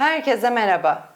Herkese merhaba.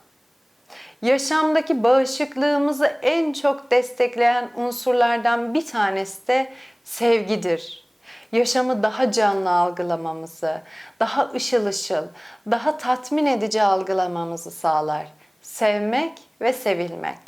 Yaşamdaki bağışıklığımızı en çok destekleyen unsurlardan bir tanesi de sevgidir. Yaşamı daha canlı algılamamızı, daha ışıl ışıl, daha tatmin edici algılamamızı sağlar. Sevmek ve sevilmek.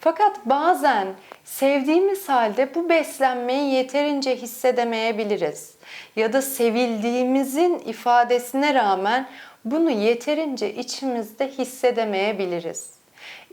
Fakat bazen sevdiğimiz halde bu beslenmeyi yeterince hissedemeyebiliriz. Ya da sevildiğimizin ifadesine rağmen bunu yeterince içimizde hissedemeyebiliriz.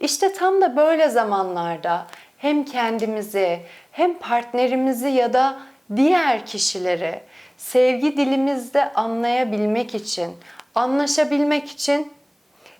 İşte tam da böyle zamanlarda hem kendimizi hem partnerimizi ya da diğer kişileri sevgi dilimizde anlayabilmek için, anlaşabilmek için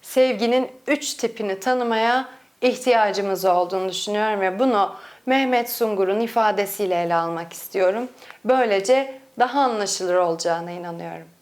sevginin üç tipini tanımaya ihtiyacımız olduğunu düşünüyorum ve bunu Mehmet Sungur'un ifadesiyle ele almak istiyorum. Böylece daha anlaşılır olacağına inanıyorum.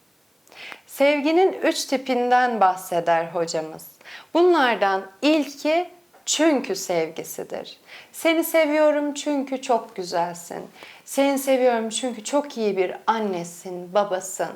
Sevginin üç tipinden bahseder hocamız. Bunlardan ilki çünkü sevgisidir. Seni seviyorum çünkü çok güzelsin. Seni seviyorum çünkü çok iyi bir annesin, babasın.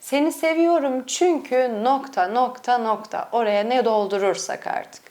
Seni seviyorum çünkü nokta nokta nokta oraya ne doldurursak artık.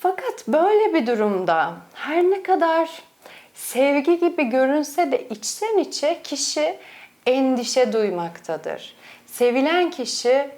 Fakat böyle bir durumda her ne kadar sevgi gibi görünse de içten içe kişi endişe duymaktadır. Sevilen kişi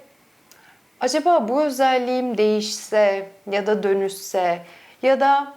acaba bu özelliğim değişse ya da dönüşse ya da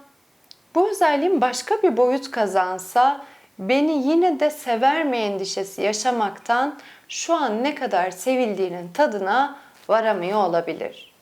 bu özelliğim başka bir boyut kazansa beni yine de sever mi endişesi yaşamaktan şu an ne kadar sevildiğinin tadına varamıyor olabilir.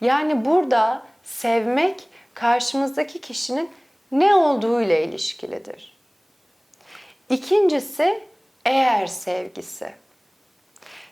Yani burada sevmek karşımızdaki kişinin ne olduğuyla ilişkilidir. İkincisi eğer sevgisi.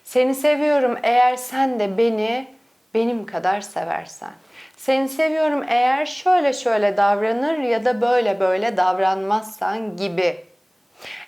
Seni seviyorum eğer sen de beni benim kadar seversen. Seni seviyorum eğer şöyle şöyle davranır ya da böyle böyle davranmazsan gibi.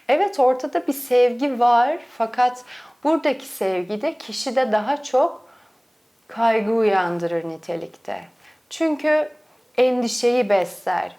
Evet ortada bir sevgi var fakat buradaki sevgi de kişide daha çok kaygı uyandırır nitelikte. Çünkü endişeyi besler.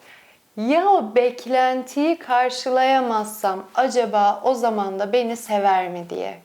Ya o beklentiyi karşılayamazsam acaba o zaman da beni sever mi diye.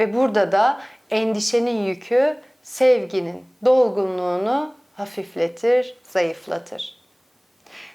Ve burada da endişenin yükü sevginin dolgunluğunu hafifletir, zayıflatır.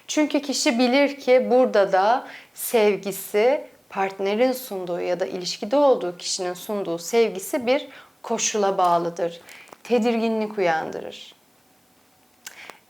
Çünkü kişi bilir ki burada da sevgisi partnerin sunduğu ya da ilişkide olduğu kişinin sunduğu sevgisi bir koşula bağlıdır. Tedirginlik uyandırır.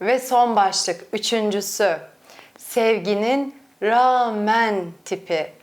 Ve son başlık, üçüncüsü. Sevginin rağmen tipi.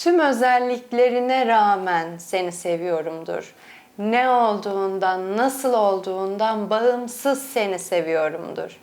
Tüm özelliklerine rağmen seni seviyorumdur. Ne olduğundan, nasıl olduğundan bağımsız seni seviyorumdur.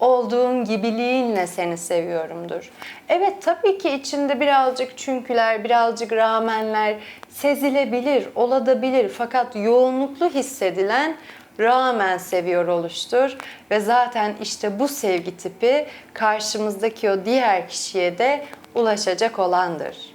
Olduğun gibiliğinle seni seviyorumdur. Evet tabii ki içinde birazcık çünküler, birazcık rağmenler sezilebilir, olabilir. Fakat yoğunluklu hissedilen rağmen seviyor oluştur ve zaten işte bu sevgi tipi karşımızdaki o diğer kişiye de ulaşacak olandır.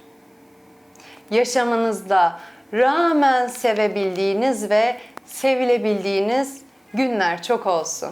Yaşamınızda rağmen sevebildiğiniz ve sevilebildiğiniz günler çok olsun.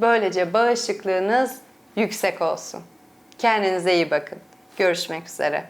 Böylece bağışıklığınız yüksek olsun. Kendinize iyi bakın. Görüşmek üzere.